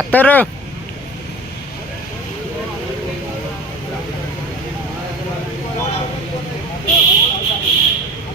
అత్తరు.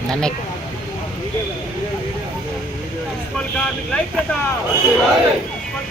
నన్నే మున్సిపల్ కార్మికుల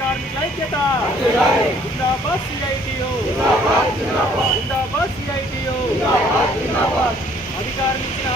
కార్మికుల ఐక్యత. జిందాబాద్ సిఐటియు. జిందాబాద్ సిఐటియు. ఇచ్చిన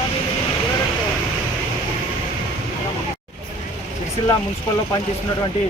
సిరిసిల్ల మున్సిపల్లో పనిచేస్తున్నటువంటి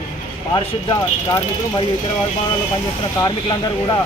పారిశుద్ధ కార్మికులు మరియు ఇతర వర్గాలలో పనిచేస్తున్న కార్మికులందరూ కూడా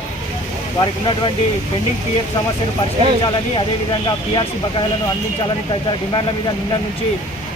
వారికి ఉన్నటువంటి పెండింగ్ పిఎఫ్ సమస్యను పరిష్కరించాలని అదేవిధంగా పిఆర్సీ బకాయిలను అందించాలని తదితర డిమాండ్ల మీద నిన్న నుంచి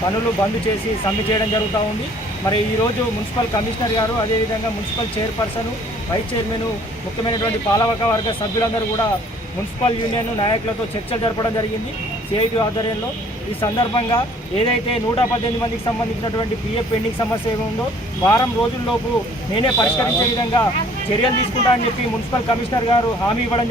పనులు బంద్ చేసి సమ్మె చేయడం జరుగుతూ ఉంది. మరి ఈరోజు మున్సిపల్ కమిషనర్ గారు అదేవిధంగా మున్సిపల్ చైర్పర్సన్ వైస్ చైర్మన్ ముఖ్యమైనటువంటి పాలవక వర్గ సభ్యులందరూ కూడా మున్సిపల్ యూనియన్ నాయకులతో చర్చలు జరపడం జరిగింది. సిఐటి ఆధ్వర్యంలో ఈ సందర్భంగా ఏదైతే నూట పద్దెనిమిది మందికి సంబంధించినటువంటి పిఎఫ్ పెండింగ్ సమస్య ఏమి ఉందో వారం రోజుల్లోపు నేనే పరిష్కరించే విధంగా చర్యలు తీసుకుంటా అని చెప్పి మున్సిపల్ కమిషనర్ గారు హామీ ఇవ్వడం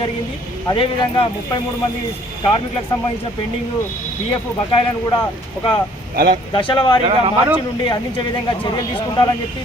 జరిగింది. అదేవిధంగా ముప్పై మూడు మంది కార్మికులకు సంబంధించిన పెండింగ్ పిఎఫ్ బకాయిలను కూడా ఒక దశల వారీగా మార్చి నుండి అందించే విధంగా చర్యలు తీసుకుంటామని చెప్పి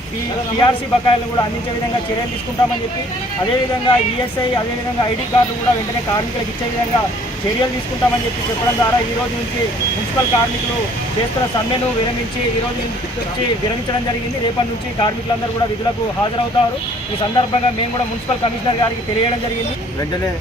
పిఆర్సీ బకాయిలను కూడా అందించే విధంగా చర్యలు తీసుకుంటామని చెప్పి అదేవిధంగా ఈఎస్ఐ అదేవిధంగా ఐడి కార్డు కూడా వెంటనే కార్మికులకు ఇచ్చే విధంగా చర్యలు తీసుకుంటామని చెప్పి చెప్పడం ద్వారా ఈ రోజు నుంచి మున్సిపల్ కార్మికులు చేస్తున్న సమ్మెను విరమించి ఈరోజు నుంచి విరమించడం జరిగింది. రేపటి నుంచి కార్మికులందరూ కూడా విధులకు హాజరవుతారు. ఈ సందర్భంగా మేము కూడా మున్సిపల్ కమిషనర్ గారికి తెలియడం జరిగింది. వెంటనే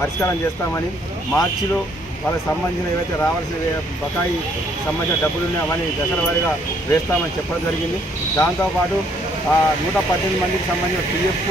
పరిష్కారం చేస్తామని మార్చిలో వాళ్ళకి సంబంధించిన ఏవైతే రావాల్సిన బకాయి సంబంధించిన డబ్బులు ఉన్నాయో అవన్నీ దశల వారీగా వేస్తామని చెప్పడం జరిగింది. దాంతోపాటు నూట పద్దెనిమిది మందికి సంబంధించిన పిఎఫ్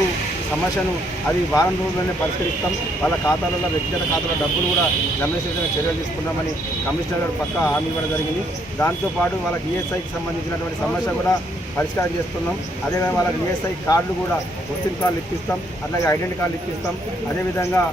సమస్యను అది వారం రోజుల్లోనే పరిష్కరిస్తాం. వాళ్ళ ఖాతాలలో వ్యక్తిగత ఖాతాలో డబ్బులు కూడా జమ చేసే చర్యలు తీసుకున్నామని కమిషనర్ గారు పక్కా హామీ ఇవ్వడం జరిగింది. దాంతోపాటు వాళ్ళకి ఈఎస్ఐకి సంబంధించినటువంటి సమస్య కూడా పరిష్కారం చేస్తున్నాం. అదేవిధంగా వాళ్ళకి ఈఎస్ఐ కార్డులు కూడా గుర్తింపు కార్డులు ఇప్పిస్తాం. అట్లాగే ఐడెంటిటీ కార్డులు ఇప్పిస్తాం. అదేవిధంగా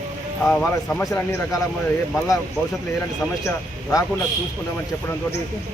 వాళ్ళ సమస్యలు అన్ని రకాల ఏ- మళ్ళా భవిష్యత్తులో ఎలాంటి సమస్య రాకుండా చూసుకుందామని చెప్పడంతో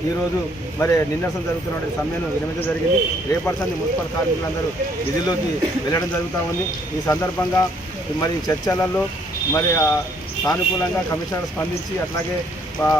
ఈరోజు మరి నిన్నసం జరుగుతున్నటువంటి సమ్మెను విరమించడం జరిగింది. రేపటి మున్సిపల్ కార్మికులందరూ విధుల్లోకి వెళ్ళడం జరుగుతూ ఉంది. ఈ సందర్భంగా మరి చర్చలలో మరి సానుకూలంగా కమిషనర్ స్పందించి అట్లాగే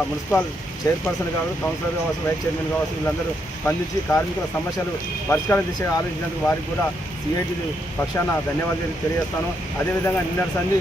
మున్సిపల్ చైర్పర్సన్ కావచ్చు కౌన్సిలర్ కావచ్చు వైస్ చైర్మన్ కావచ్చు వీళ్ళందరూ స్పందించి కార్మికుల సమస్యలు పరిష్కారం చేసే ఆలోచించినందుకు వారికి కూడా సిఐటి పక్షాన ధన్యవాదాలు తెలియజేస్తాను. అదేవిధంగా నిన్నటి సంధి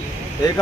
ఏక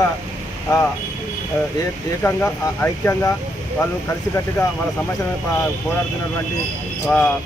ఏకంగా ఐక్యంగా వాళ్ళు కలిసికట్టుగా వాళ్ళ సమస్యలను పా- పోరాడుతున్నటువంటి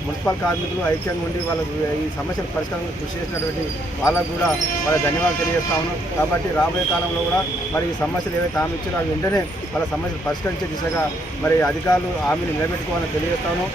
మున్సిపల్ కార్మికులు ఐక్యంగా ఉండి వాళ్ళకు ఈ సమస్యల పరిష్కారం కృషి చేసినటువంటి వాళ్ళకు కూడా వాళ్ళ ధన్యవాదాలు తెలియజేస్తా ఉన్నాం. కాబట్టి రాబోయే కాలంలో కూడా మరి ఈ సమస్యలు ఏవైతే హామీ ఇచ్చారో అవి వెంటనే వాళ్ళ సమస్యలు పరిష్కరించే దిశగా మరి అధికారులు హామీని నిలబెట్టుకోవాలని తెలియజేస్తాను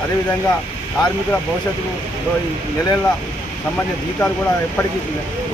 అదేవిధంగా కార్మికుల భవిష్యత్తులో ఈ నెలల సంబంధించిన జీతాలు కూడా ఎప్పటికీ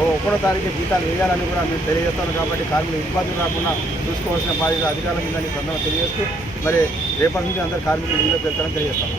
ఓ ఒకటో తారీఖు జీతాలు వేయాలని కూడా మేము తెలియజేస్తాను కాబట్టి కార్మికులు ఇబ్బందులు రాకుండా చూసుకోవాల్సిన బాధ్యత అధికారుల మీద ఈ సందర్భంగా తెలియజేస్తూ మరి రేపటి నుంచి అందరు కార్మికులు ఇంట్లో వెళ్తారని తెలియజేస్తాను.